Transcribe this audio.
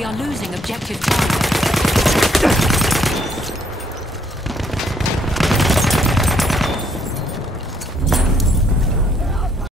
We are losing objective target.